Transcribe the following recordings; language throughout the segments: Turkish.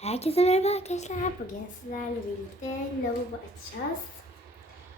Herkese merhaba arkadaşlar. Bugün sizlerle birlikte lavabo açacağız.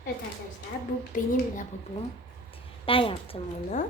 Evet arkadaşlar bu benim lavabom. Ben yaptım bunu.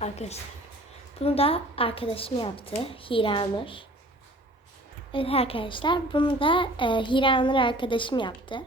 Arkadaşlar. Bunu da arkadaşım yaptı. Hiranur. Evet arkadaşlar bunu da e, Hiranur arkadaşım yaptı.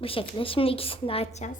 Bu şekilde. Şimdi ikisini de açacağız.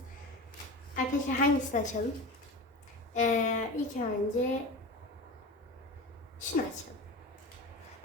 Arkadaşlar hangisini açalım? Ee, ilk önce şunu açalım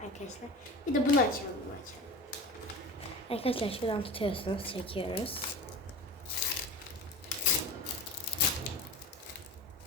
arkadaşlar. Bir de bunu açalım, bunu açalım. Arkadaşlar şuradan tutuyorsunuz, çekiyoruz.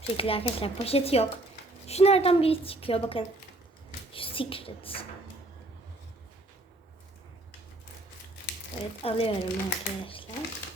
Bu şekilde arkadaşlar poşeti yok. Şunlardan biri çıkıyor bakın. Şu secret. Evet alıyorum arkadaşlar.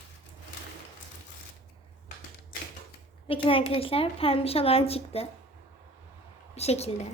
Bakın arkadaşlar pembiş olan çıktı. Bir şekilde.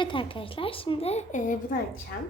Evet arkadaşlar şimdi e, bunu açacağım.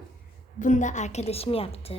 Bunu da arkadaşım yaptı.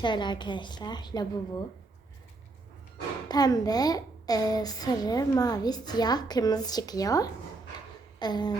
Şöyle arkadaşlar labubu. Pembe, e, sarı, mavi, siyah, kırmızı çıkıyor. E,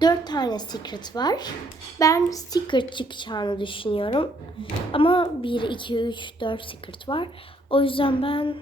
dört tane secret var. Ben secret çıkacağını düşünüyorum. Ama 1, 2, 3, 4 secret var. O yüzden ben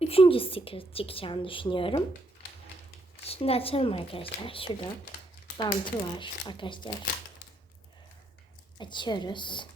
üçüncü secret çıkacağını düşünüyorum. Şimdi açalım arkadaşlar. Şurada bantı var arkadaşlar. Açıyoruz.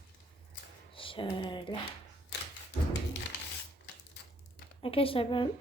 Şöyle. Arkadaşlar ben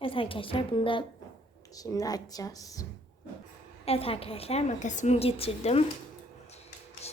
Evet arkadaşlar bunu da şimdi açacağız. Evet arkadaşlar makasımı getirdim.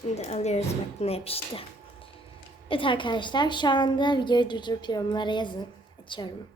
Şimdi alıyoruz buna yapıştı. Evet arkadaşlar şu anda videoyu durdurup yorumlara yazın. Açıyorum.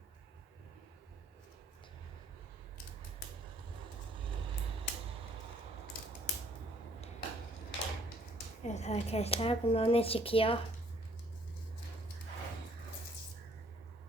Evet arkadaşlar bundan ne çıkıyor?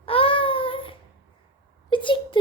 Aa, bu çıktı.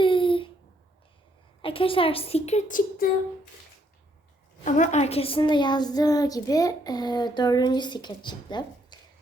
Arkadaşlar secret çıktı. Ama arkasında yazdığı gibi e, dördüncü secret çıktı.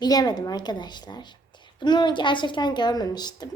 Bilemedim arkadaşlar. Bunu gerçekten görmemiştim.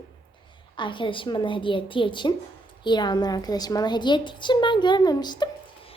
Arkadaşım bana hediye ettiği için, İranlı arkadaşım bana hediye ettiği için ben görememiştim.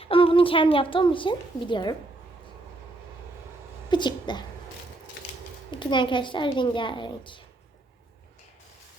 Ama bunu kendim yaptığım için biliyorum. Bu çıktı. Bakın arkadaşlar rengarenk.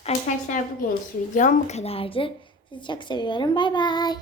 Arkadaşlar bugünkü videom bu kadardı. Sizi çok seviyorum. Bay bay.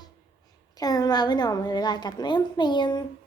Kanalıma abone olmayı ve like atmayı unutmayın.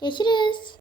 Görüşürüz.